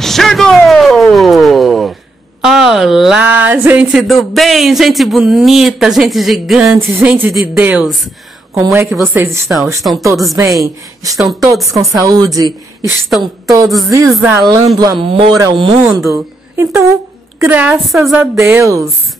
Chegou! Olá, gente do bem, gente bonita, gente gigante, gente de Deus. Como é que vocês estão? Estão todos bem? Estão todos com saúde? Estão todos exalando amor ao mundo? Então, graças a Deus.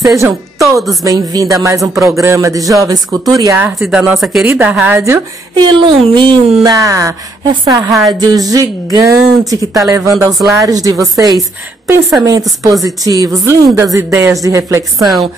Sejam todos bem-vindos a mais um programa de Jovens Cultura e Arte da nossa querida rádio Ilumina. Essa rádio gigante que está levando aos lares de vocês pensamentos positivos, lindas ideias de reflexão,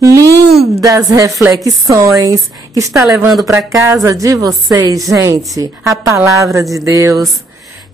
lindas reflexões, que está levando para casa de vocês, gente, a palavra de Deus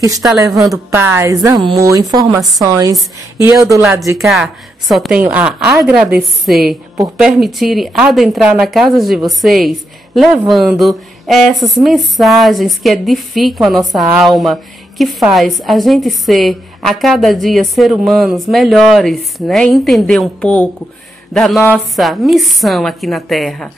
que está levando paz, amor, informações. E eu do lado de cá só tenho a agradecer por permitirem adentrar na casa de vocês, levando essas mensagens que edificam a nossa alma, que faz a gente ser a cada dia ser humanos melhores, né? Entender um pouco da nossa missão aqui na Terra.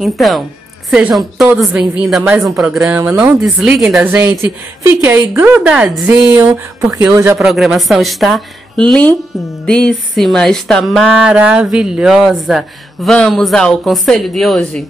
Então, Sejam todos bem-vindos a mais um programa. Não desliguem da gente. Fique aí grudadinho, porque hoje a programação está lindíssima, está maravilhosa. Vamos ao conselho de hoje?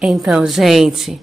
Então, gente,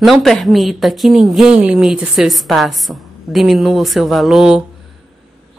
não permita que ninguém limite seu espaço, diminua o seu valor,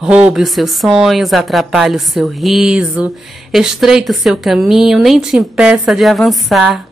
roube os seus sonhos, atrapalhe o seu riso, estreite o seu caminho, nem te impeça de avançar.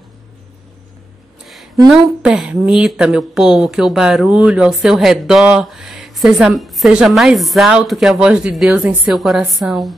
Não permita, meu povo, que o barulho ao seu redor seja, seja mais alto que a voz de Deus em seu coração.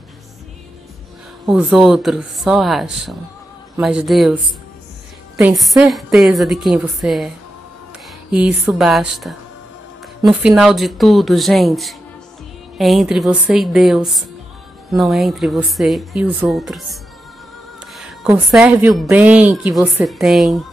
Os outros só acham, mas Deus tem certeza de quem você é. E isso basta. No final de tudo, gente, é entre você e Deus, não é entre você e os outros. Conserve o bem que você tem.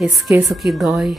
Esqueça o que dói.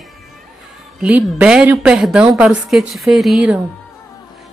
Libere o perdão para os que te feriram.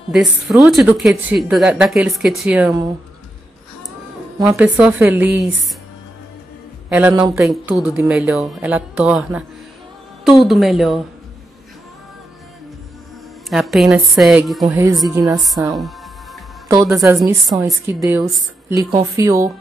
Desfrute do que te, da, daqueles que te amam. Uma pessoa feliz, ela não tem tudo de melhor, ela torna tudo melhor. Apenas segue com resignação todas as missões que Deus lhe confiou.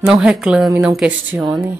Não reclame, não questione.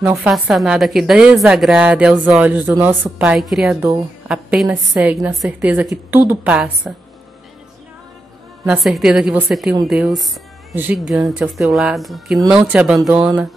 Não faça nada que desagrade aos olhos do nosso Pai Criador. Apenas segue na certeza que tudo passa. Na certeza que você tem um Deus gigante ao teu lado, que não te abandona,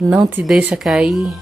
não te deixa cair,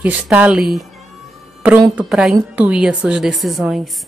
que está ali, pronto para intuir as suas decisões.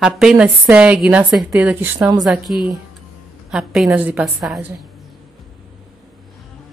Apenas segue na certeza que estamos aqui apenas de passagem.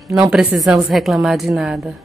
Não precisamos reclamar de nada.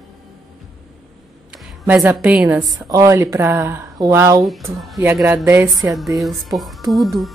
Mas apenas olhe para o alto e agradece a Deus por tudo.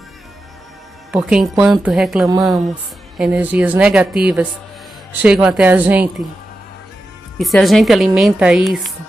Porque enquanto reclamamos, energias negativas chegam até a gente e se a gente alimenta isso,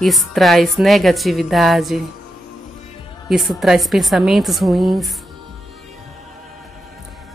isso traz negatividade, isso traz pensamentos ruins,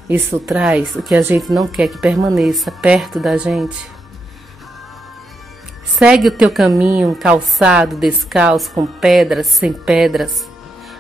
isso traz o que a gente não quer que permaneça perto da gente. Segue o teu caminho calçado, descalço, com pedras, sem pedras.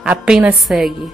Apenas segue.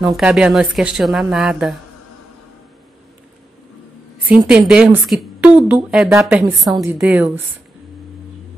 Não cabe a nós questionar nada. Se entendermos que tudo é da permissão de Deus,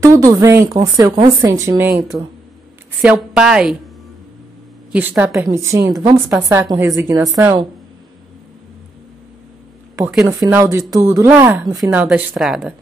tudo vem com seu consentimento, se é o Pai que está permitindo, vamos passar com resignação? Porque no final de tudo, lá no final da estrada,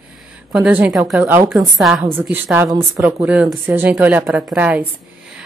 quando a gente alca alcançarmos o que estávamos procurando, se a gente olhar para trás,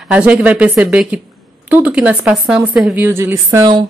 a gente vai perceber que tudo que nós passamos serviu de lição,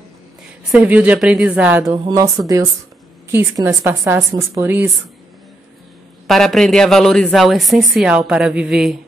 serviu de aprendizado. O nosso Deus quis que nós passássemos por isso para aprender a valorizar o essencial para viver,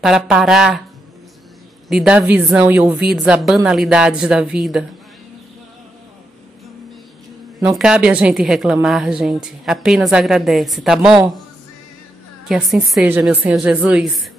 para parar de dar visão e ouvidos a banalidades da vida. Não cabe a gente reclamar, gente. Apenas agradece, tá bom? Que assim seja, meu Senhor Jesus.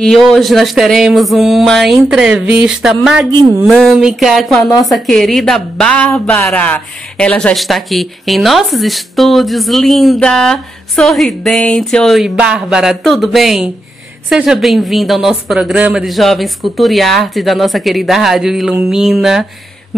E hoje nós teremos uma entrevista magnâmica com a nossa querida Bárbara. Ela já está aqui em nossos estúdios, linda, sorridente. Oi, Bárbara, tudo bem? Seja bem-vinda ao nosso programa de Jovens Cultura e Arte da nossa querida Rádio Ilumina.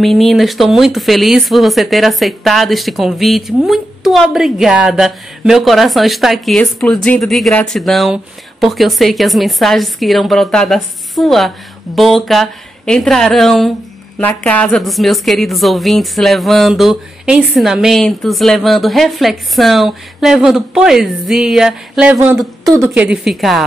Menina, estou muito feliz por você ter aceitado este convite. Muito obrigada. Meu coração está aqui explodindo de gratidão, porque eu sei que as mensagens que irão brotar da sua boca entrarão na casa dos meus queridos ouvintes, levando ensinamentos, levando reflexão, levando poesia, levando tudo que edifica a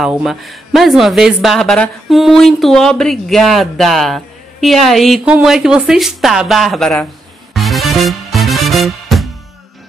alma. Mais uma vez, Bárbara, muito obrigada. E aí, como é que você está, Bárbara?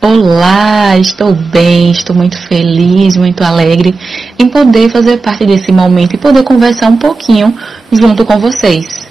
Olá, estou bem, estou muito feliz, muito alegre em poder fazer parte desse momento e poder conversar um pouquinho junto com vocês.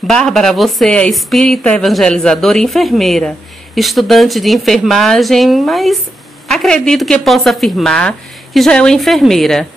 Bárbara, você é espírita evangelizadora e enfermeira, estudante de enfermagem, mas acredito que possa afirmar que já é uma enfermeira.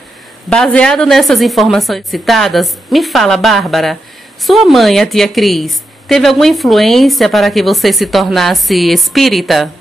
Baseado nessas informações citadas, me fala, Bárbara, sua mãe, a tia Cris, teve alguma influência para que você se tornasse espírita?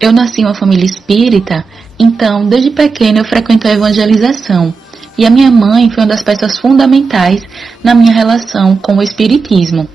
Eu nasci em uma família espírita, então desde pequena eu frequento a evangelização. E a minha mãe foi uma das peças fundamentais na minha relação com o espiritismo.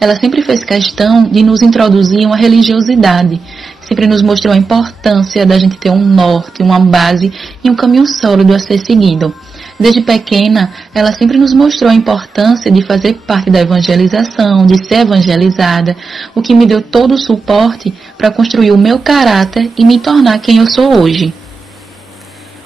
Ela sempre fez questão de nos introduzir uma religiosidade, sempre nos mostrou a importância da gente ter um norte, uma base e um caminho sólido a ser seguido. Desde pequena, ela sempre nos mostrou a importância de fazer parte da evangelização, de ser evangelizada, o que me deu todo o suporte para construir o meu caráter e me tornar quem eu sou hoje.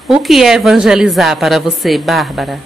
O que é evangelizar para você, Bárbara?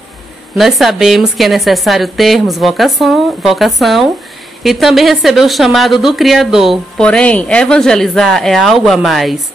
Nós sabemos que é necessário termos vocação, vocação e também receber o chamado do Criador. Porém, evangelizar é algo a mais.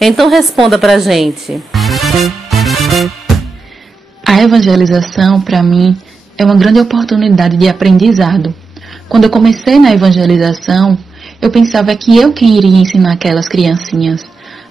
Então responda para a gente. A evangelização, para mim, é uma grande oportunidade de aprendizado. Quando eu comecei na evangelização, eu pensava que eu quem iria ensinar aquelas criancinhas,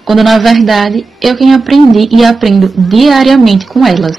quando na verdade eu quem aprendi e aprendo diariamente com elas.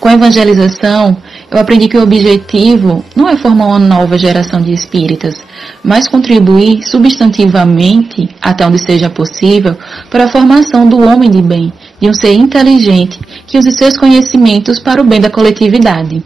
Com a evangelização, eu aprendi que o objetivo não é formar uma nova geração de espíritas, mas contribuir substantivamente, até onde seja possível, para a formação do homem de bem, de um ser inteligente que use seus conhecimentos para o bem da coletividade.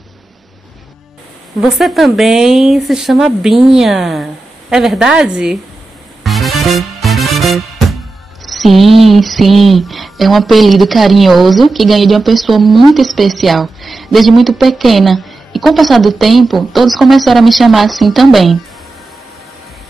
Você também se chama Binha, é verdade? Sim, sim. É um apelido carinhoso que ganhei de uma pessoa muito especial, desde muito pequena. E com o passar do tempo, todos começaram a me chamar assim também.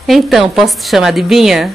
Então, posso te chamar de Binha?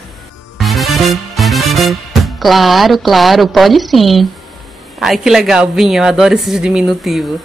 Claro, claro, pode sim. Ai, que legal, Binha, eu adoro esses diminutivos.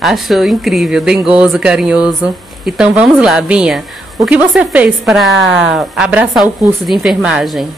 Acho incrível, dengoso, carinhoso. Então vamos lá, Binha. O que você fez para abraçar o curso de enfermagem?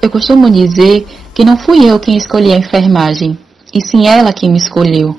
Eu costumo dizer que não fui eu quem escolhi a enfermagem, e sim ela quem me escolheu.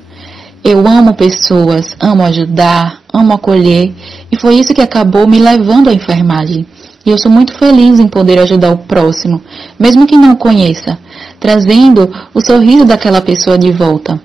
Eu amo pessoas, amo ajudar, amo acolher, e foi isso que acabou me levando à enfermagem. E eu sou muito feliz em poder ajudar o próximo, mesmo que não o conheça, trazendo o sorriso daquela pessoa de volta.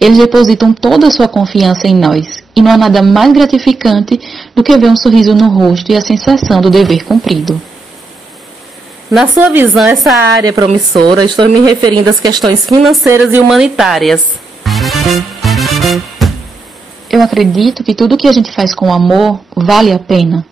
Eles depositam toda a sua confiança em nós, e não há nada mais gratificante do que ver um sorriso no rosto e a sensação do dever cumprido. Na sua visão, essa área é promissora, estou me referindo às questões financeiras e humanitárias. Eu acredito que tudo que a gente faz com amor vale a pena.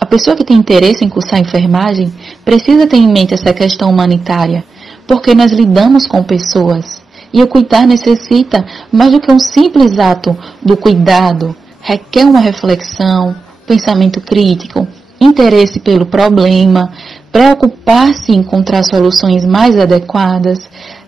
A pessoa que tem interesse em cursar enfermagem precisa ter em mente essa questão humanitária, porque nós lidamos com pessoas. E o cuidar necessita mais do que um simples ato do cuidado, requer uma reflexão, pensamento crítico, interesse pelo problema, preocupar-se em encontrar soluções mais adequadas,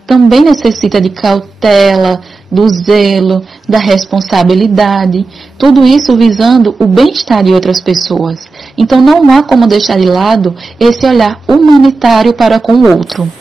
também necessita de cautela, do zelo, da responsabilidade, tudo isso visando o bem-estar de outras pessoas. Então não há como deixar de lado esse olhar humanitário para com o outro.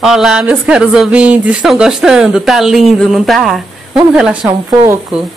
Olá, meus caros ouvintes, estão gostando? Tá lindo, não tá? Vamos relaxar um pouco?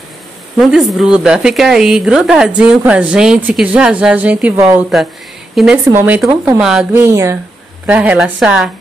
Não desgruda, fica aí grudadinho com a gente que já já a gente volta. E nesse momento vamos tomar uma aguinha para relaxar?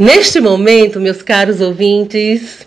Neste momento, meus caros ouvintes,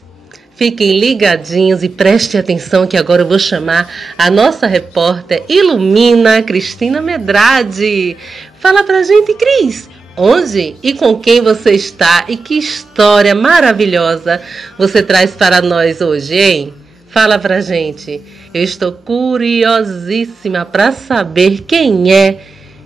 fiquem ligadinhos e prestem atenção que agora eu vou chamar a nossa repórter Ilumina Cristina Medrade. Fala pra gente, Cris, onde e com quem você está e que história maravilhosa você traz para nós hoje, hein? Fala pra gente. Eu estou curiosíssima para saber quem é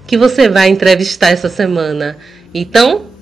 que você vai entrevistar essa semana. Então,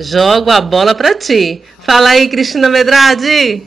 Jogo a bola para ti. Fala aí, Cristina Medrade.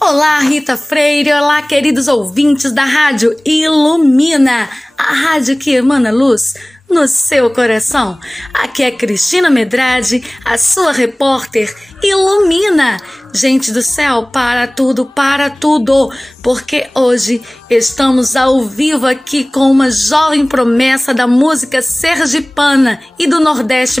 Olá, Rita Freire. Olá, queridos ouvintes da Rádio Ilumina, a rádio que emana luz no seu coração. Aqui é Cristina Medrade, a sua repórter. Ilumina! Gente do céu, para tudo, para tudo, porque hoje estamos ao vivo aqui com uma jovem promessa da música sergipana e do Nordeste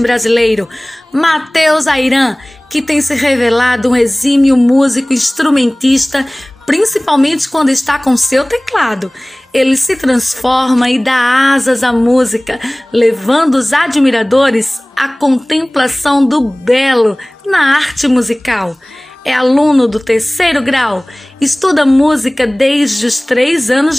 brasileiro, Matheus Airan que tem se revelado um exímio músico instrumentista, principalmente quando está com seu teclado. Ele se transforma e dá asas à música, levando os admiradores à contemplação do belo na arte musical. É aluno do terceiro grau, estuda música desde os três anos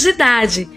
de idade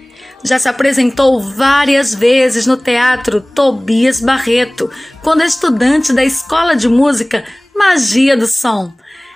já se apresentou várias vezes no Teatro Tobias Barreto, quando é estudante da Escola de Música Magia do Som.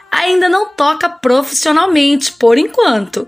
Ainda não toca profissionalmente, por enquanto.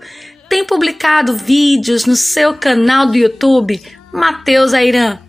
Tem publicado vídeos no seu canal do YouTube, Matheus Airan.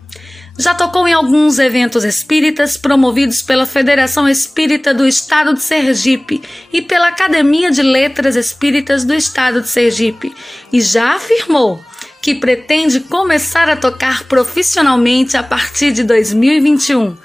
Já tocou em alguns eventos espíritas promovidos pela Federação Espírita do Estado de Sergipe e pela Academia de Letras Espíritas do Estado de Sergipe e já afirmou que pretende começar a tocar profissionalmente a partir de 2021.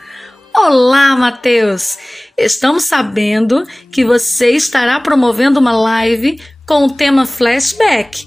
Olá, Matheus! Estamos sabendo que você estará promovendo uma live com o tema flashback.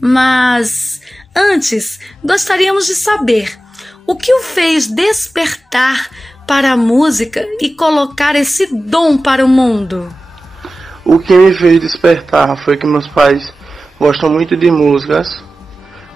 Mas antes, gostaríamos de saber o que o fez despertar para a música e colocar esse dom para o mundo. O que me fez despertar foi que meus pais gostam muito de músicas.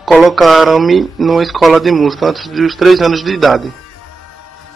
Colocaram-me numa escola de música antes dos três anos de idade.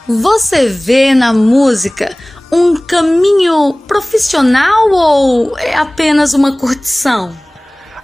Você vê na música um caminho profissional ou é apenas uma curtição?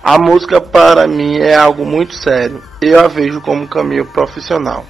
A música para mim é algo muito sério. Eu a vejo como um caminho profissional.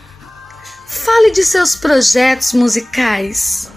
Fale de seus projetos musicais.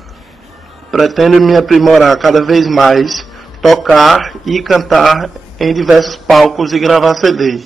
Pretendo me aprimorar cada vez mais, tocar e cantar em diversos palcos e gravar CD.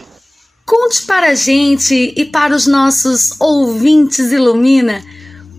Conte para a gente e para os nossos ouvintes Ilumina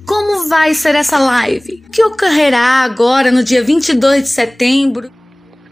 como vai ser essa live? Que ocorrerá agora no dia 22 de setembro?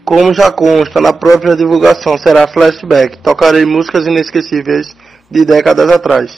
Como já consta na própria divulgação, será flashback. Tocarei músicas inesquecíveis de décadas atrás.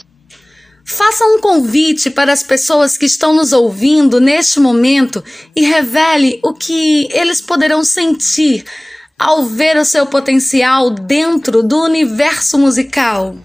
Faça um convite para as pessoas que estão nos ouvindo neste momento e revele o que eles poderão sentir ao ver o seu potencial dentro do universo musical.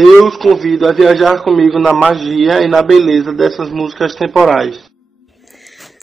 Eu os convido a viajar comigo na magia e na beleza dessas músicas temporais.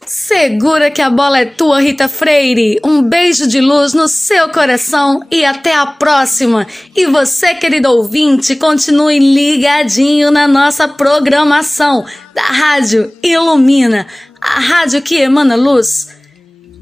Segura que a bola é tua, Rita Freire. Um beijo de luz no seu coração e até a próxima. E você, querido ouvinte, continue ligadinho na nossa programação da Rádio Ilumina, a rádio que emana luz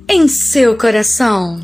em seu coração.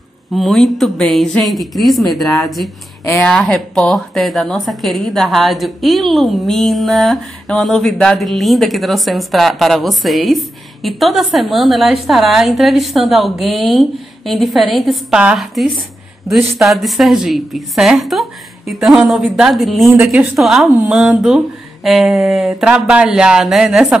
Muito bem, gente. Cris Medrade é a repórter da nossa querida rádio Ilumina. É uma novidade linda que trouxemos pra, para vocês. E toda semana ela estará entrevistando alguém em diferentes partes do estado de Sergipe, certo? Então, é uma novidade linda que eu estou amando é, trabalhar né, nessa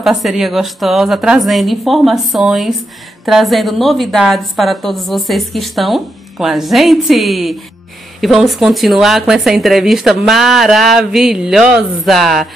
parceria gostosa, trazendo informações, trazendo novidades para todos vocês que estão com a gente. E vamos continuar com essa entrevista maravilhosa.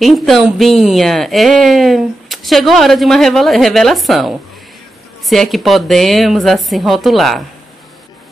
Então, Binha, é... chegou a hora de uma revelação. Se é que podemos assim rotular.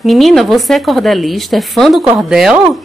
Menina, você é cordelista? É fã do cordel?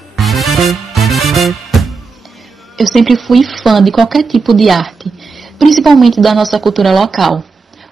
Eu sempre fui fã de qualquer tipo de arte, principalmente da nossa cultura local.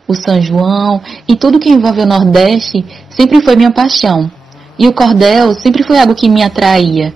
O São João e tudo que envolve o Nordeste sempre foi minha paixão. E o cordel sempre foi algo que me atraía.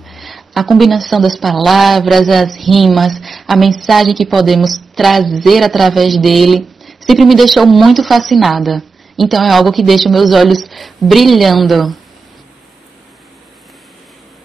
A combinação das palavras, as rimas, a mensagem que podemos trazer através dele, sempre me deixou muito fascinada. Então é algo que deixa meus olhos brilhando.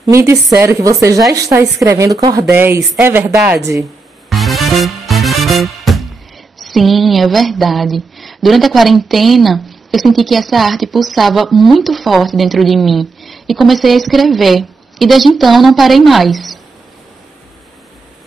Me disseram que você já está escrevendo cordéis, é verdade? Sim, é verdade. Durante a quarentena, eu senti que essa arte pulsava muito forte dentro de mim e comecei a escrever. E desde então não parei mais.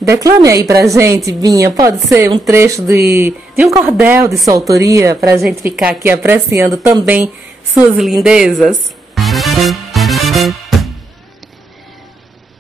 Declame aí pra gente, Binha, pode ser um trecho de, de um cordel de sua autoria, pra gente ficar aqui apreciando também suas lindezas?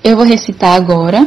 Eu vou recitar agora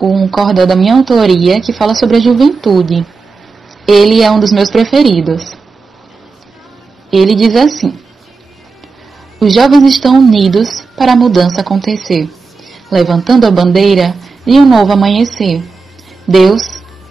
um cordel da minha autoria que fala sobre a juventude. Ele é um dos meus preferidos. Ele diz assim: Os jovens estão unidos para a mudança acontecer, levantando a bandeira de um novo amanhecer. Deus,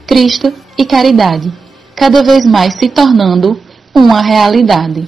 Cristo e caridade, cada vez mais se tornando uma realidade.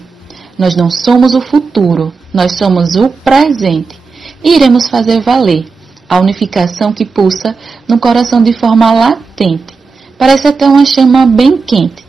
Nós não somos o futuro, nós somos o presente. E iremos fazer valer a unificação que pulsa no coração de forma latente. Parece até uma chama bem quente,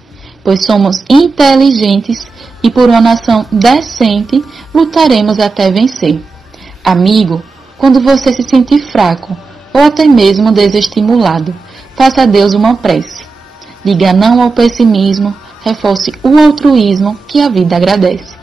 pois somos inteligentes e por uma nação decente lutaremos até vencer. Amigo, quando você se sentir fraco, ou até mesmo desestimulado. Faça a Deus uma prece. Diga não ao pessimismo, reforce o altruísmo que a vida agradece.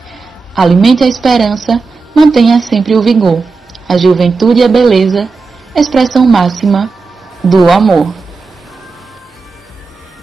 Alimente a esperança, mantenha sempre o vigor. A juventude e a beleza, expressão máxima do amor.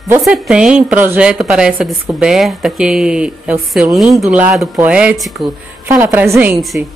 Você tem projeto para essa descoberta, que é o seu lindo lado poético? Fala pra gente.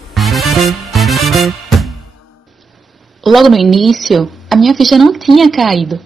Logo no início, a minha ficha não tinha caído.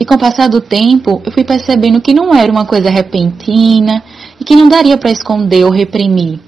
E com o passar do tempo, eu fui percebendo que não era uma coisa repentina e que não daria para esconder ou reprimir.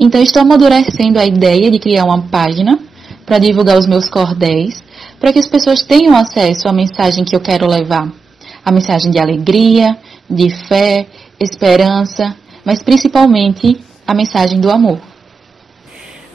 Então estou amadurecendo a ideia de criar uma página para divulgar os meus cordéis, para que as pessoas tenham acesso à mensagem que eu quero levar. A mensagem de alegria, de fé, esperança, mas principalmente a mensagem do amor.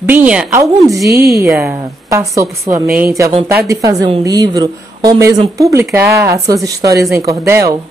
Binha, algum dia passou por sua mente a vontade de fazer um livro ou mesmo publicar as suas histórias em cordel?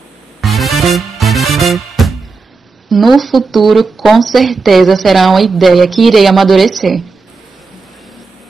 No futuro, com certeza será uma ideia que irei amadurecer.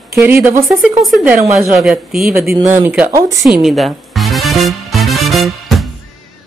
Querida, você se considera uma jovem ativa, dinâmica ou tímida?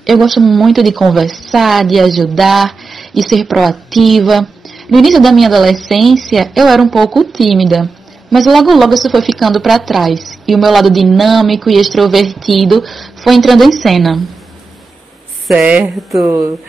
Eu gosto muito de conversar, de ajudar, de ser proativa. No início da minha adolescência, eu era um pouco tímida, mas logo logo isso foi ficando para trás e o meu lado dinâmico e extrovertido foi entrando em cena. Certo.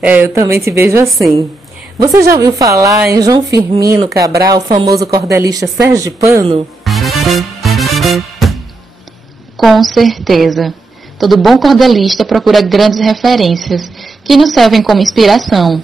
É, eu também te vejo assim. Você já ouviu falar em João Firmino Cabral, o famoso cordelista sergipano? Com certeza. Todo bom cordelista procura grandes referências que nos servem como inspiração.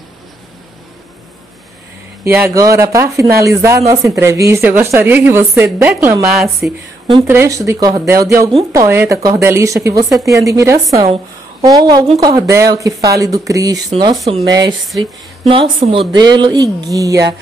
E agora, para finalizar a nossa entrevista, eu gostaria que você declamasse um trecho de cordel de algum poeta cordelista que você tenha admiração, ou algum cordel que fale do Cristo, nosso mestre, nosso modelo e guia.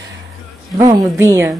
Vamos, Dinha,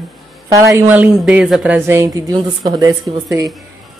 fala aí uma lindeza pra gente de um dos cordéis que você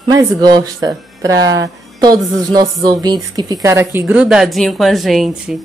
mais gosta, para todos os nossos ouvintes que ficaram aqui grudadinho com a gente.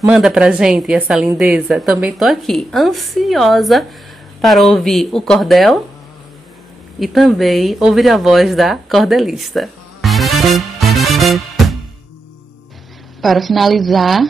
Manda pra gente essa lindeza. Também tô aqui, ansiosa para ouvir o cordel e também ouvir a voz da cordelista. Para finalizar,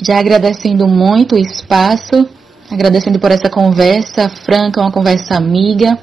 já agradecendo muito o espaço, agradecendo por essa conversa franca, uma conversa amiga,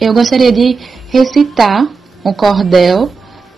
eu gostaria de recitar um cordel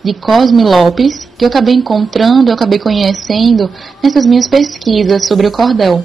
de Cosme Lopes, que eu acabei encontrando, eu acabei conhecendo nessas minhas pesquisas sobre o cordel.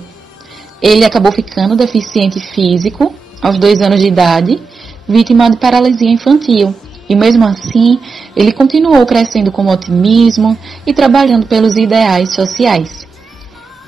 Ele acabou ficando deficiente físico aos dois anos de idade, vítima de paralisia infantil. E mesmo assim, ele continuou crescendo com otimismo e trabalhando pelos ideais sociais.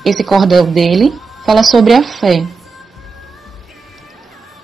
Esse cordel dele fala sobre a fé.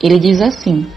Ele diz assim: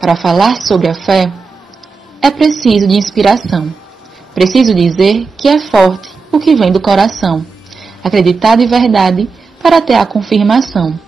Para falar sobre a fé, é preciso de inspiração. Preciso dizer que é forte o que vem do coração. Acreditar de verdade para ter a confirmação.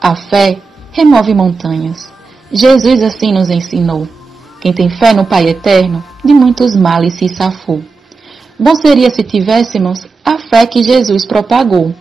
A fé remove montanhas. Jesus assim nos ensinou. Quem tem fé no Pai Eterno, de muitos males se safou. Bom seria se tivéssemos a fé que Jesus propagou.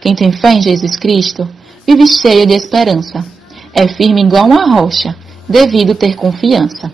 Quem tem fé em Jesus Cristo, vive cheia de esperança. É firme igual uma rocha, devido ter confiança.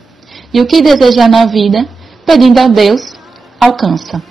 E o que desejar na vida, pedindo a Deus, alcança.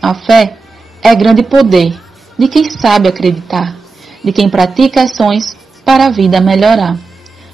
A fé é grande poder de quem sabe acreditar, de quem pratica ações para a vida melhorar,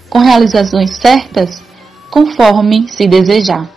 com realizações certas, conforme se desejar.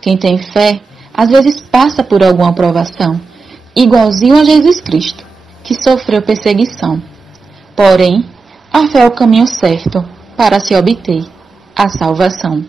Quem tem fé, às vezes passa por alguma provação, igualzinho a Jesus Cristo, que sofreu perseguição. Porém, a fé é o caminho certo para se obter a salvação.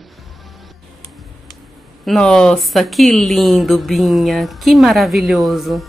Nossa, que lindo, Binha, que maravilhoso.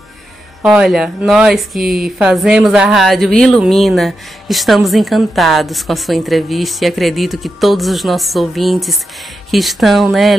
Olha, nós que fazemos a rádio Ilumina, estamos encantados com a sua entrevista e acredito que todos os nossos ouvintes que estão, né,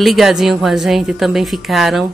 com a gente também ficaram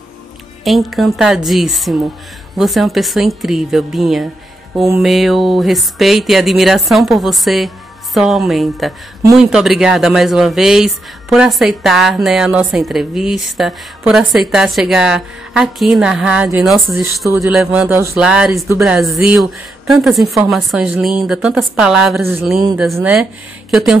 encantadíssimo. Você é uma pessoa incrível, Binha. O meu respeito e admiração por você só aumenta. Muito obrigada mais uma vez por aceitar né, a nossa entrevista, por aceitar chegar aqui na rádio, em nossos estúdios, levando aos lares do Brasil tantas informações lindas, tantas palavras lindas, né? Que eu tenho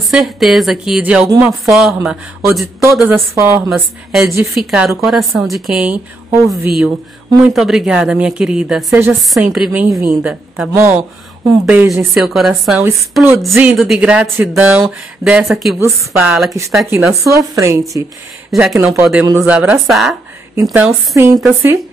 certeza que de alguma forma ou de todas as formas edificar o coração de quem ouviu. Muito obrigada, minha querida. Seja sempre bem-vinda, tá bom? Um beijo em seu coração, explodindo de gratidão dessa que vos fala, que está aqui na sua frente. Já que não podemos nos abraçar, então sinta-se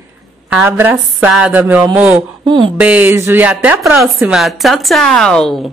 abraçada, meu amor. Um beijo e até a próxima. Tchau, tchau.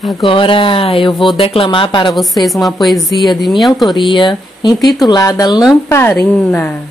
Agora eu vou declamar para vocês uma poesia de minha autoria intitulada Lamparina.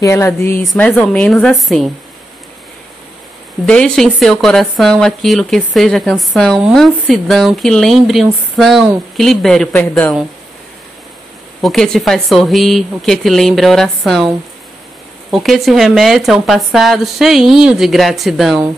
E ela diz mais ou menos assim. Deixe em seu coração aquilo que seja canção, mansidão, que lembre unção, que libere o perdão. O que te faz sorrir, o que te lembra oração. O que te remete a um passado cheinho de gratidão.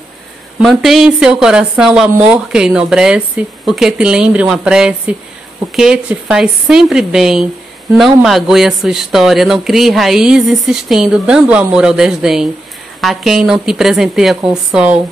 Mantenha em seu coração o amor que enobrece, o que te lembre uma prece, o que te faz sempre bem. Não magoe a sua história, não crie raiz insistindo, dando amor ao desdém a quem não te presenteia com o sol,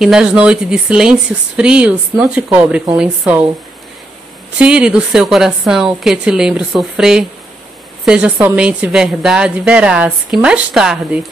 e nas noites de silêncios frios não te cobre com lençol. Tire do seu coração o que te lembre sofrer, seja somente verdade, verás que mais tarde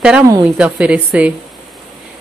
terá muito a oferecer.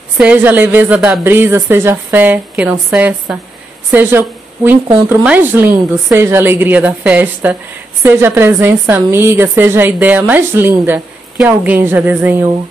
Seja a leveza da brisa, seja a fé que não cessa, seja o encontro mais lindo, seja a alegria da festa, seja a presença amiga, seja a ideia mais linda que alguém já desenhou.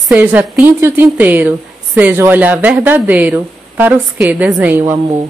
Seja tinte o tinteiro, seja o olhar verdadeiro para os que desenham o amor.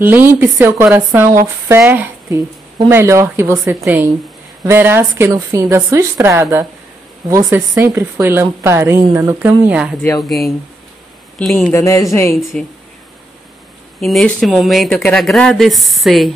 Limpe seu coração, oferte o melhor que você tem. Verás que no fim da sua estrada você sempre foi lamparina no caminhar de alguém. Linda, né, gente? E neste momento eu quero agradecer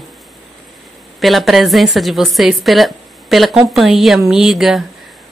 pela presença de vocês, pela, pela companhia amiga,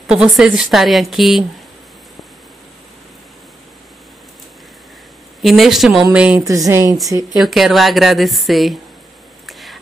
por vocês estarem aqui E neste momento, gente, eu quero agradecer.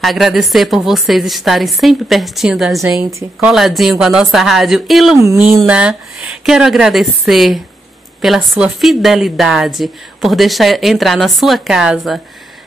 Agradecer por vocês estarem sempre pertinho da gente, coladinho com a nossa rádio Ilumina. Quero agradecer pela sua fidelidade, por deixar entrar na sua casa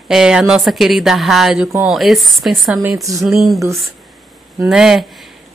é, a nossa querida rádio com esses pensamentos lindos, né?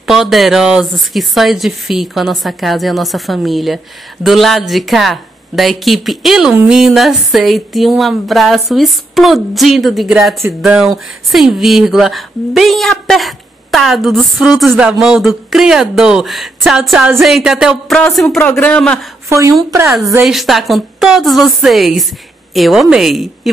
Poderosos que só edificam a nossa casa e a nossa família. Do lado de cá, da equipe Ilumina Aceite. Um abraço explodindo de gratidão, sem vírgula, bem apertado dos frutos da mão do Criador. Tchau, tchau, gente. Até o próximo programa. Foi um prazer estar com todos vocês. Eu amei. E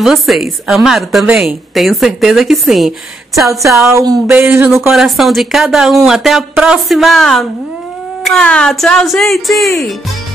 vocês? Amaram também? Tenho certeza que sim. Tchau, tchau. Um beijo no coração de cada um. Até a próxima. Tchau, gente.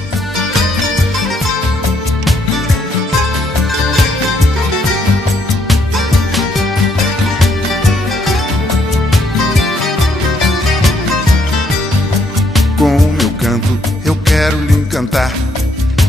Quero lhe encantar,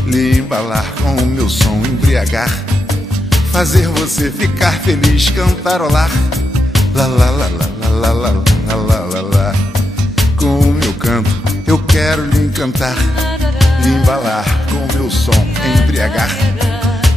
lhe embalar com o meu som, embriagar, fazer você ficar feliz, cantarolar. Lá, lá, lá, lá, lá, lá, lá, lá, lá, lá. Com o meu canto, eu quero lhe encantar, lhe embalar com o meu som, embriagar,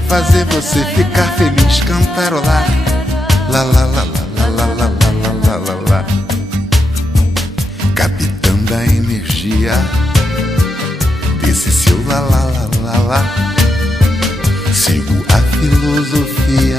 fazer você ficar feliz, cantarolar. Lá, lá, lá, lá, lá, lá, lá, lá, lá, lá, lá. Capitão da energia esse seu lá lá lá lá lá. Sigo a filosofia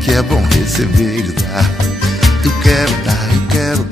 que é bom receber e dar. Eu quero dar, eu quero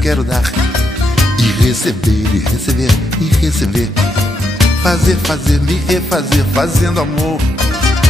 quero dar. E receber, e receber, e receber. Fazer, fazer, me refazer, fazendo amor.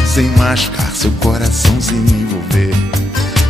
Sem machucar seu coração, sem me envolver.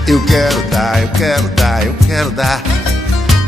Eu quero dar, eu quero dar, eu quero dar.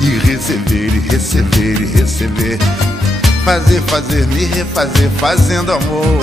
E receber, e receber, e receber. Fazer, fazer, me refazer, fazendo amor.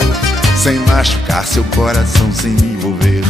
Sem machucar seu coração, sem me envolver.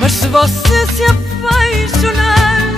Mas se você se apaixonar,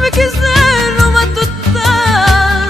me quiser numa total,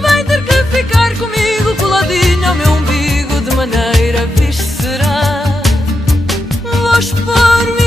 vai ter que ficar comigo coladinho ao meu umbigo de maneira visceral. Vou expor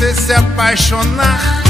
você se apaixonar,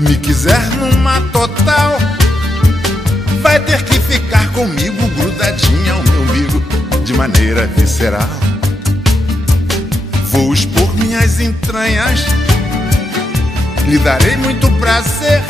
me quiser numa total, vai ter que ficar comigo grudadinha ao meu umbigo de maneira visceral. Vou expor minhas entranhas, lhe darei muito prazer.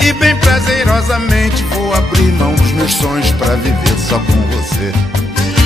E bem prazerosamente vou abrir mão dos meus sonhos para viver só com você.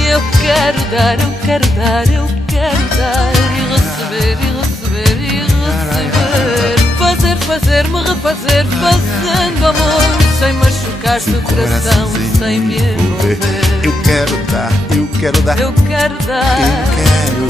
E eu quero dar, eu quero dar, eu quero dar receber, e receber, e receber. Fazer, fazer, me refazer, fazendo amor, sem machucar seu coração, sem me envolver. Eu quero dar, eu quero dar, Eu quero dar eu quero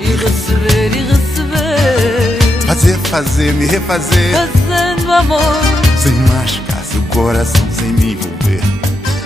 e receber, e receber. fazer, fazer, me refazer, Fazendo amor, sem machucar seu coração, sem me envolver.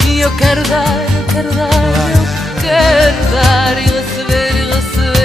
e eu quero dar, eu quero dar, eu quero dar e receber, e receber,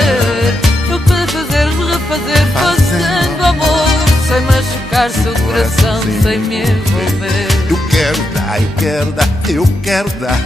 e receber. Eu quero fazer, me refazer, fazendo amor, sem machucar seu coração, sem me envolver. Eu quero dar, eu quero dar, eu quero dar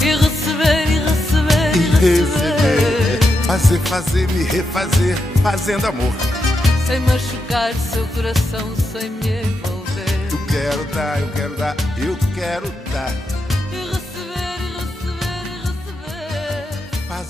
E receber, e receber, e receber. receber. Fazer, fazer, me refazer, fazendo amor. Sem machucar seu coração, sem me envolver. Eu quero dar, eu quero dar, eu quero dar.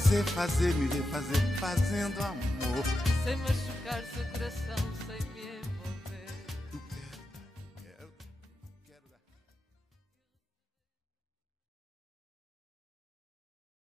Fazer, fazer, me refazer, fazendo amor. Sem machucar seu coração.